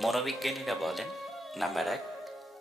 মনোবিজ্ঞানীরা বলেন, নাম্বার এক,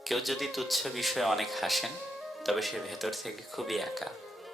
কেউ যদি তুচ্ছ বিষয়ে অনেক হাসেন, তবে সে ভেতর থেকে খুবই একা।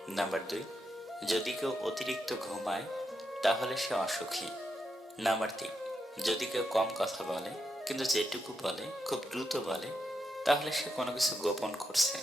নাম্বার দুই, যদি কেউ অতিরিক্ত ঘুমায়, তাহলে সে অসুখী। নাম্বার তিন, যদি কেউ কম কথা বলে, কিন্তু যেটুকু বলে, খুব দ্রুত বলে, তাহলে সে কোনো কিছু গোপন করছে।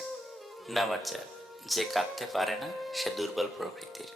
নাম্বার চার, যে কাঁদতে পারে না, সে দুর্বল প্রকৃতির।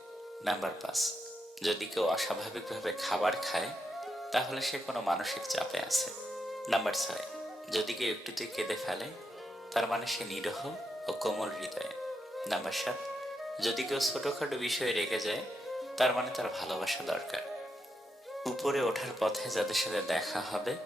নাম্বার পাঁচ, যদি কেউ অস্বাভাবিকভাবে খাবার খায়, তাহলে সে কোনো মানসিক চাপে আছে। নাম্বার ছয়, যদি কেউ একটুতে কেঁদে ফেলে, তার মানে সে নিরহ ও কোমল হৃদয়। নাম্বার সাত, যদি কেউ ছোটোখাটো বিষয়ে রেগে যায়, তার মানে তার ভালোবাসা দরকার। উপরে ওঠার পথে যাদের সাথে দেখা হবে,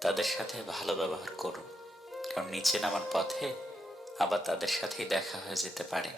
তাদের সাথে ভালো ব্যবহার করুন। কারণ নিচে নামার পথে আবার তাদের সাথেই দেখা হয়ে যেতে পারে।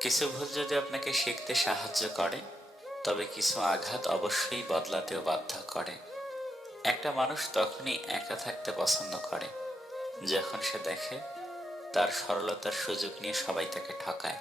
কিছু ভুল যদি আপনাকে শিখতে সাহায্য করে, তবে কিছু আঘাত অবশ্যই বদলাতেও বাধ্য করে। একটা মানুষ তখনই একা থাকতে পছন্দ করে, যখন সে দেখে তার সরলতার সুযোগ নিয়ে সবাই তাকে ঠকায়।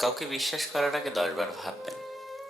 কাউকে বিশ্বাস করার আগে দশবার ভাববেন,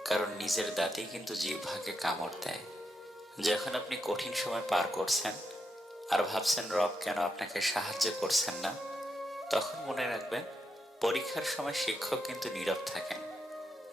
কারণ নিজের দাঁতেই কিন্তু জিহ্বাকে কামড় দেয়। যখন আপনি কঠিন সময় পার করছেন আর ভাবছেন রব কেন আপনাকে সাহায্য করছেন না, তখন মনে রাখবেন পরীক্ষার সময় শিক্ষক কিন্তু নীরব থাকেন।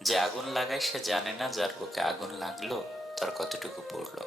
যে আগুন লাগায় সে জানে না যার বুকে আগুন লাগল, তার কতটুকু পড়ল।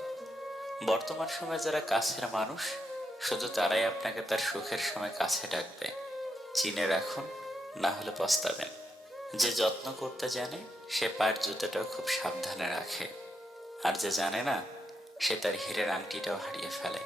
বর্তমান সময়ে যারা কাছের মানুষ, শুধু তারাই আপনাকে তার সুখের সময় কাছে ডাকবে। চিনে রাখুন, না হলে পস্তাবেন। যে যত্ন করতে জানে, সে পায়ের জুতোটাও খুব সাবধানে রাখে। আর যে জানে না, সে তার হীরের আংটিটাও হারিয়ে ফেলে।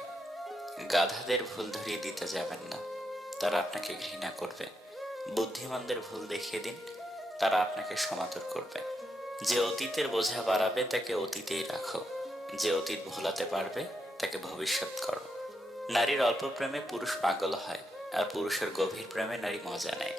গাধাদের ভুল ধরিয়ে দিতে যাবেন না। তারা আপনাকে ঘৃণা করবে। বুদ্ধিমানদের ভুল দেখিয়ে দিন, তারা আপনাকে সমাদর করবে। যে অতীতের বোঝা বাড়াবে, তাকে অতীতেই রাখো। যে অতীত ভোলাতে পারবে, তাকে ভবিষ্যৎ করো। নারীর অল্প প্রেমে পুরুষ পাগল হয়, আর পুরুষের গভীর প্রেমে নারী মজা নেয়।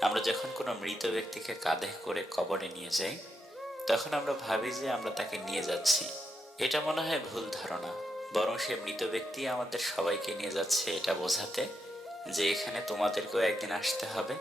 আমরা যখন কোনো মৃত ব্যক্তিকে কাঁধে করে কবরে নিয়ে যাই, তখন আমরা ভাবি যে আমরা তাকে নিয়ে যাচ্ছি। এটা মনে হয় ভুল ধারণা, বরং সে মৃত ব্যক্তি আমাদের সবাইকে নিয়ে যাচ্ছে এটা বোঝাতে যে এখানে তোমাদেরকেও একদিন আসতে হবে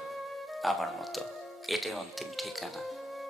আমার মতো। এটাই অন্তিম ঠিকানা।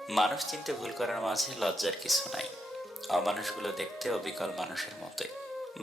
মানুষ চিনতে ভুল করার মাঝে লজ্জার কিছু নাই। অমানুষগুলো দেখতে অবিকল মানুষের মতোই।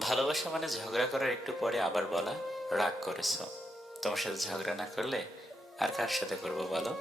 ভালোবাসা মানে ঝগড়া করার একটু পরে আবার বলা, রাগ করেছ। তোমার সাথে ঝগড়া না করলে আর কার সাথে করব বলো?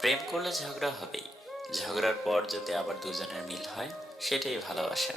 প্রেম করলে ঝগড়া হবেই। ঝগড়ার পর যদি আবার দুজনের মিল হয়, সেটাই ভালোবাসা।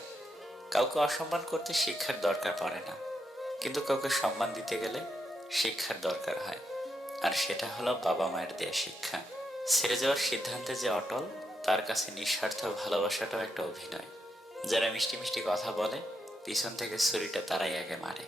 কাউকে অসম্মান করতে শিক্ষার দরকার পড়ে না। কিন্তু কাউকে সম্মান দিতে গেলে শিক্ষার দরকার হয়। আর সেটা হলো বাবা মায়ের দেয়া শিক্ষা। ছেড়ে যাওয়ার সিদ্ধান্তে যে অটল, তার কাছে নিঃস্বার্থ ভালোবাসাটাও একটা অভিনয়। যারা মিষ্টি মিষ্টি কথা বলে, পিছন থেকে ছুরিটা তারাই আগে মারে।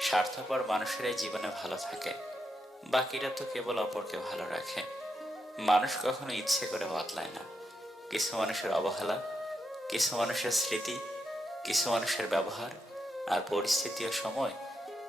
স্বার্থপর মানুষেরাই জীবনে ভালো থাকে, বাকিরা তো কেবল অপরকে ভালো রাখে। মানুষ কখনো ইচ্ছে করে বদলায় না। কিছু মানুষের অবহেলা, কিছু মানুষের স্মৃতি, কিছু মানুষের ব্যবহার আর পরিস্থিতি ও সময়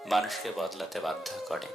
মানুষকে বদলাতে বাধ্য করে।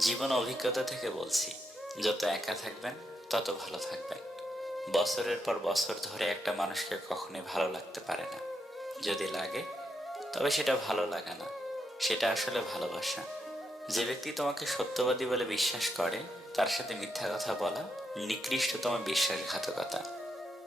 জীবন অভিজ্ঞতা থেকে বলছি, যত একা থাকবেন, তত ভালো থাকবেন। বছরের পর বছর ধরে একটা মানুষকে কখনোই ভালো লাগতে পারে না। যদি লাগে, তবে সেটা ভালো লাগা না। সেটা আসলে ভালোবাসা। যে ব্যক্তি তোমাকে সত্যবাদী বলে বিশ্বাস করে, তার সাথে মিথ্যা কথা বলা নিকৃষ্টতম বিশ্বাসঘাতকতা।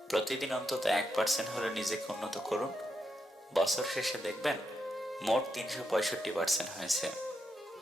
প্রতিদিন অন্তত এক পার্সেন্ট হলে নিজেকে উন্নত করুন। বছর শেষে দেখবেন, মোট তিনশো পঁয়ষট্টি পার্সেন্ট হয়েছে।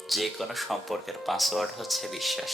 যে কোনো সম্পর্কের পাসওয়ার্ড হচ্ছে বিশ্বাস।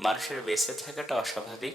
মানুষের বেঁচে থাকাটা অস্বাভাবিক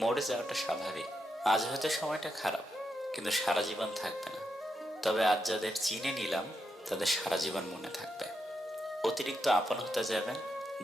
মরে যাওয়াটা স্বাভাবিক। আজ হয়তো সময়টা খারাপ, কিন্তু সারা জীবন থাকবে না। তবে আজ যাদের চিনে নিলাম, তাদের সারা জীবন মনে থাকবে। অতিরিক্ত আপন হতে যাবেন,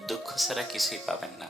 দুঃখ ছাড়া কিছুই পাবেন না।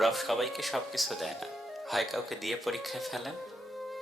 রব সবাইকে সব কিছু দেয় না। হয় কাউকে দিয়ে পরীক্ষায় ফেলেন,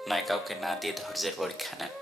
নয় কাউকে না দিয়ে ধৈর্যের পরীক্ষা নেন।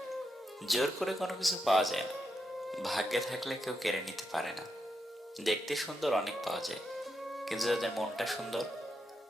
জোর করে কোনো কিছু পাওয়া যায় না। ভাগ্যে থাকলে কেউ কেড়ে নিতে পারে না। দেখতে সুন্দর অনেক পাওয়া যায়, কিন্তু যাদের মনটা সুন্দর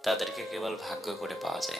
তাদেরকে কেবল ভাগ্য করে পাওয়া যায়।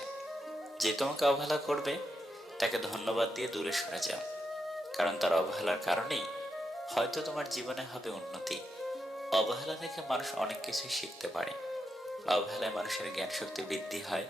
যে তোমাকে অবহেলা করবে, তাকে ধন্যবাদ দিয়ে দূরে সরে যাও। কারণ তার অবহেলার কারণেই হয়তো তোমার জীবনে হবে উন্নতি। অবহেলা থেকে মানুষ অনেক কিছুই শিখতে পারে। অবহেলায় মানুষের জ্ঞান শক্তি বৃদ্ধি হয়।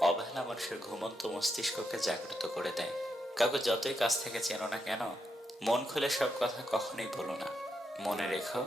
অবহেলা মানুষের ঘুমন্ত মস্তিষ্ককে জাগ্রত করে দেয়। কাউকে যতই কাছ থেকে চেনো না কেন, মন খুলে সব কথা কখনোই বলো না। মনে রেখো,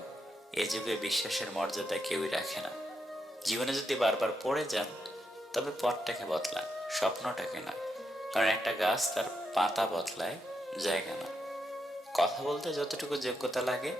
এ যুগে বিশ্বাসের মর্যাদা কেউই রাখে না। জীবনে যদি বারবার পড়ে যান, তবে পথটাকে বদলান, স্বপ্নটাকে নয়। কারণ একটা গাছ তার পাতা বদলায়, জায়গা না কথা বলতে যতটুকু যোগ্যতা লাগে,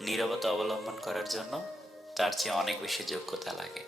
নীরবতা অবলম্বন করার জন্য তার চেয়ে অনেক বেশি যোগ্যতা লাগে।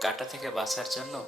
কাটা থেকে বাঁচার জন্য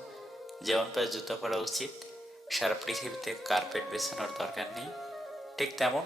যেমন পায়ে জুতা পরা উচিত, সারা পৃথিবীতে কার্পেট বেছানোর দরকার নেই। ঠিক তেমন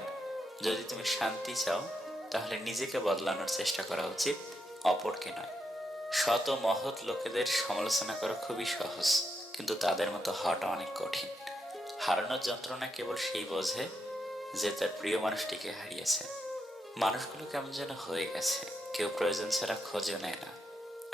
যদি তুমি শান্তি চাও, তাহলে নিজেকে বদলানোর চেষ্টা করা উচিত, অপরকে নয়। শত মহৎ লোকেদের সমালোচনা করা খুবই সহজ, কিন্তু তাদের মতো হওয়াটা অনেক কঠিন। হারানোর যন্ত্রণা কেবল সেই বোঝে যে তার প্রিয় মানুষটিকে হারিয়েছে। মানুষগুলো কেমন যেন হয়ে গেছে, কেউ প্রয়োজন ছাড়া খোঁজও নেয় না।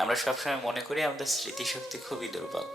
আমরা সবসময় মনে করি আমাদের স্মৃতিশক্তি খুবই দুর্বল,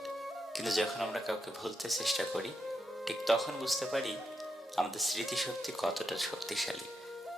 কিন্তু যখন আমরা কাউকে ভুলতে চেষ্টা করি, ঠিক তখন বুঝতে পারি আমাদের স্মৃতিশক্তি কতটা শক্তিশালী।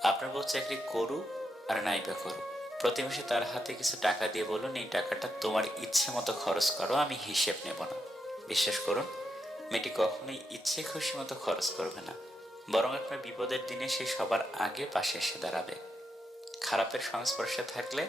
আপনার বউ চাকরি করুক আর নাইবা করুক। প্রতি মাসে তার হাতে কিছু টাকা দিয়ে বলুন, এই টাকাটা তোমার ইচ্ছে মতো খরচ করো, আমি হিসেব নেব না। বিশ্বাস করুন, মেয়েটি কখনোই ইচ্ছে খুশি মতো খরচ করবে না। বরং আপনার বিপদের দিনে সে সবার আগে পাশে এসে দাঁড়াবে। খারাপের সংস্পর্শে থাকলে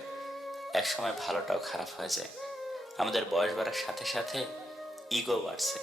একসময় ভালোটাও খারাপ হয়ে যায়। আমাদের বয়স বাড়ার সাথে সাথে ইগো বাড়ছে।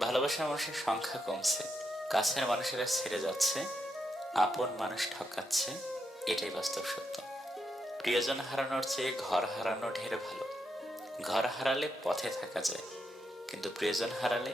ভালোবাসার মানুষের সংখ্যা কমছে। কাছের মানুষেরা ছেড়ে যাচ্ছে। আপন মানুষ ঠকাচ্ছে। এটাই বাস্তব সত্য। প্রিয়জন হারানোর চেয়ে ঘর হারানো ঢের ভালো। ঘর হারালে পথে থাকা যায়, কিন্তু প্রিয়জন হারালে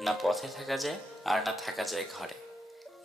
না পথে থাকা যায় আর না থাকা যায় ঘরে।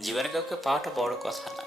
জীবনে কাউকে পাওয়াটা বড় কথা না।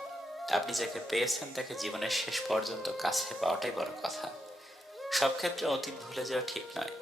আপনি যাকে পেয়েছেন তাকে জীবনের শেষ পর্যন্ত কাছে পাওয়াটাই বড় কথা। সব ক্ষেত্রে অতীত ভুলে যাওয়া ঠিক নয়।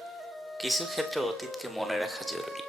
কিছু ক্ষেত্রে অতীতকে মনে রাখা জরুরি।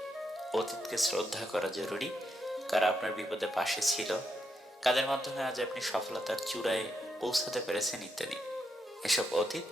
অতীতকে শ্রদ্ধা করা জরুরি। কারা আপনার বিপদে পাশে ছিল কাদের মাধ্যমে আজ আপনি সফলতার চূড়ায় পৌঁছাতে পেরেছেন ইত্যাদি। এসব অতীত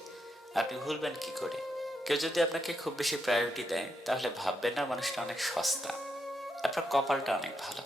আপনি ভুলবেন কি করে? কেউ যদি আপনাকে খুব বেশি প্রায়োরিটি দেয়, তাহলে ভাববেন না মানুষটা অনেক সস্তা। আপনার কপালটা অনেক ভালো।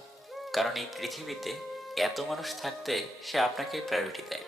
কারণ এই পৃথিবীতে এত মানুষ থাকতে সে আপনাকেই প্রায়োরিটি দেয়।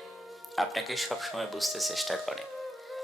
আপনাকে সবসময় বুঝতে চেষ্টা করে।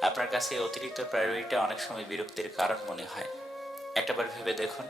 আপনার কাছে অতিরিক্ত প্রায়োরিটিটা অনেক সময় বিরক্তির কারণ মনে হয়। একটাবার ভেবে দেখুন,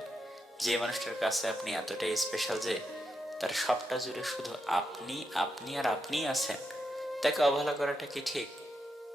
যে মানুষটার কাছে আপনি এতটাই স্পেশাল যে তার সবটা জুড়ে শুধু আপনি আপনি আর আপনিই আছেন। তাকে অবহেলা করাটা কি ঠিক?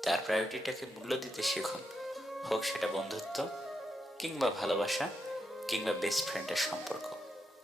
তার প্রায়োরিটিটাকে মূল্য দিতে শিখুন। হোক সেটা বন্ধুত্ব কিংবা ভালোবাসা কিংবা বেস্ট ফ্রেন্ডের সম্পর্ক।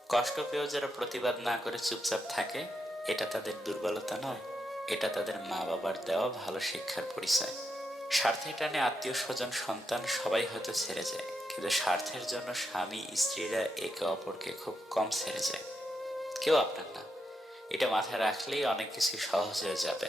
কষ্ট পেয়েও যারা প্রতিবাদ না করে চুপচাপ থাকে, এটা তাদের দুর্বলতা নয়। এটা তাদের মা বাবার দেওয়া ভালো শিক্ষার পরিচয়। স্বার্থের টানে আত্মীয়, স্বজন, সন্তান সবাই হয়তো ছেড়ে যায়। কিন্তু স্বার্থের জন্য স্বামী, স্ত্রীরা একে অপরকে খুব কম ছেড়ে যায়। কেউ আপনার না। এটা মাথায় রাখলেই অনেক কিছু সহজ হয়ে যাবে।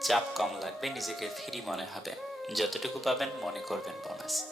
চাপ কম লাগবে, নিজেকে ফ্রি মনে হবে। যতটুকু পাবেন মনে করবেন, বোনাস।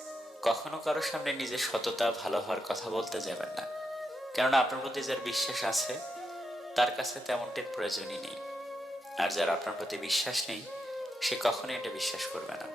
কখনো কারও সামনে নিজের সততা, ভালো হওয়ার কথা বলতে যাবেন না। কেননা আপনার প্রতি যার বিশ্বাস আছে, তার কাছে তেমনটির প্রয়োজনই নেই। আর যার আপনার প্রতি বিশ্বাস নেই, সে কখনোই এটা বিশ্বাস করবে না।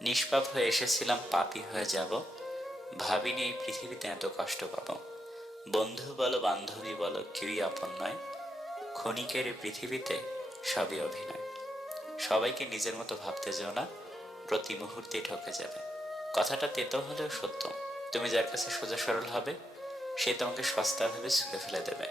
নিষ্পাপ হয়ে এসেছিলাম, পাপি হয়ে যাব। ভাবিনি এই পৃথিবীতে এত কষ্ট পাবো। বন্ধু বলো, বান্ধবী বলো কেউই আপন নয়, ক্ষণিকের পৃথিবীতে সবই অভিনয়। সবাইকে নিজের মতো ভাবতে যেও না, প্রতি মুহূর্তে ঠকে যাবে। কথাটা তেতো হলেও সত্য। তুমি যার কাছে সোজা সরল হবে, সে তোমাকে সস্তা ভেবে ছুঁড়ে ফেলে দেবে।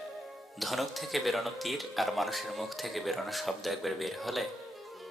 ধনুক থেকে বেরোনো তীর আর মানুষের মুখ থেকে বেরোনো শব্দ একবার বের হলে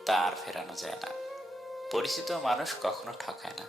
তা আর ফেরানো যায় না। পরিচিত মানুষ কখনো ঠকায় না।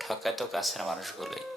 ঠকায় তো কাছের মানুষগুলোই।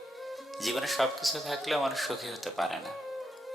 জীবনে সব কিছু থাকলেও মানুষ সুখী হতে পারে না।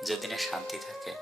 যদি না শান্তি থাকে,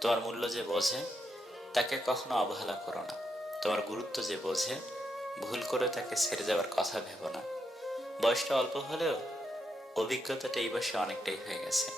তোমার মূল্য যে বোঝে, তাকে কখনো অবহেলা করো না। তোমার গুরুত্ব যে বোঝে, ভুল করে তাকে ছেড়ে যাওয়ার কথা ভেবো না। বয়সটা অল্প হলেও অভিজ্ঞতাটা এই বয়সে অনেকটাই হয়ে গেছে।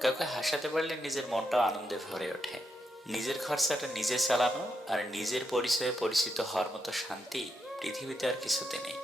কাউকে হাসাতে পারলে নিজের মনটাও আনন্দে ভরে ওঠে। নিজের খরচাটা নিজে চালানো আর নিজের পরিচয়ে পরিচিত হওয়ার মতো শান্তি পৃথিবীতে আর কিছুতে নেই।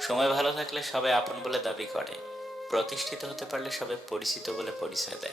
সময় ভালো থাকলে সবাই আপন বলে দাবি করে। প্রতিষ্ঠিত হতে পারলে সবাই পরিচিত বলে পরিচয় দেয়।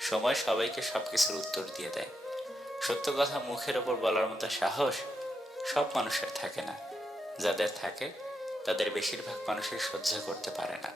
সময় সবাইকে সবকিছুর উত্তর দিয়ে দেয়। সত্য কথা মুখের ওপর বলার মতো সাহস সব মানুষের থাকে না। যাদের থাকে, তাদের বেশিরভাগ মানুষের সহ্য করতে পারে না।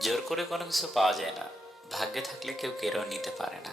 জোর করে কোনো কিছু পাওয়া যায় না। ভাগ্যে থাকলে কেউ কেড়েও নিতে পারে না।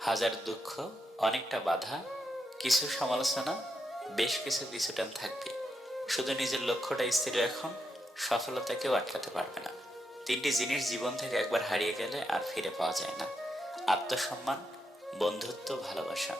হাজার দুঃখ, অনেকটা বাধা, কিছু সমালোচনা, বেশ কিছু পিছুটান থাকবে শুধু নিজের লক্ষ্যটা স্থির এখন সফলতাকেও আটকাতে পারবে না। তিনটি জিনিস জীবন থেকে একবার হারিয়ে গেলে আর ফিরে পাওয়া যায় না। আত্মসম্মান, বন্ধুত্ব, ভালোবাসা।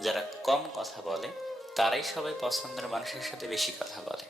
যারা কম কথা বলে, তারাই সবাই পছন্দের মানুষের সাথে বেশি কথা বলে।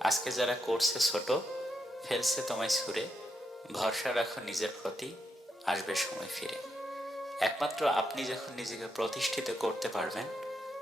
আজকে যারা করছে ছোট, ফেলছে তোমায় ছুঁড়ে, ভরসা রাখো নিজের প্রতি, আসবে সময় ফিরে। একমাত্র আপনি যখন নিজেকে প্রতিষ্ঠিত করতে পারবেন,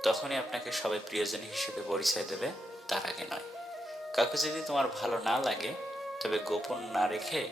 তখনই আপনাকে সবাই প্রিয়জনী হিসেবে পরিচয় দেবে, তার আগে নয়। কাউকে যদি তোমার ভালো না লাগে তবে গোপন না রেখে,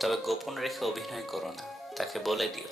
তবে গোপন রেখে অভিনয় করো না, তাকে বলে দিও।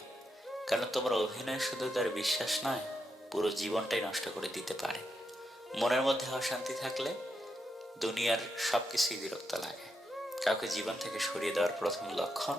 কারণ তোমার অভিনয় শুধু তার বিশ্বাস নয়, পুরো জীবনটাই নষ্ট করে দিতে পারে। মনের মধ্যে অশান্তি থাকলে দুনিয়ার সব কিছুই বিরক্ত লাগে। কাউকে জীবন থেকে সরিয়ে দেওয়ার প্রথম লক্ষণ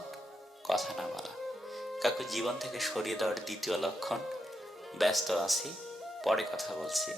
কথা না বলা। কাউকে জীবন থেকে সরিয়ে দেওয়ার দ্বিতীয় লক্ষণ, ব্যস্ত আছি, পরে কথা বলছি,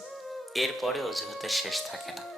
এরপরে অজুহাতের শেষ থাকে না।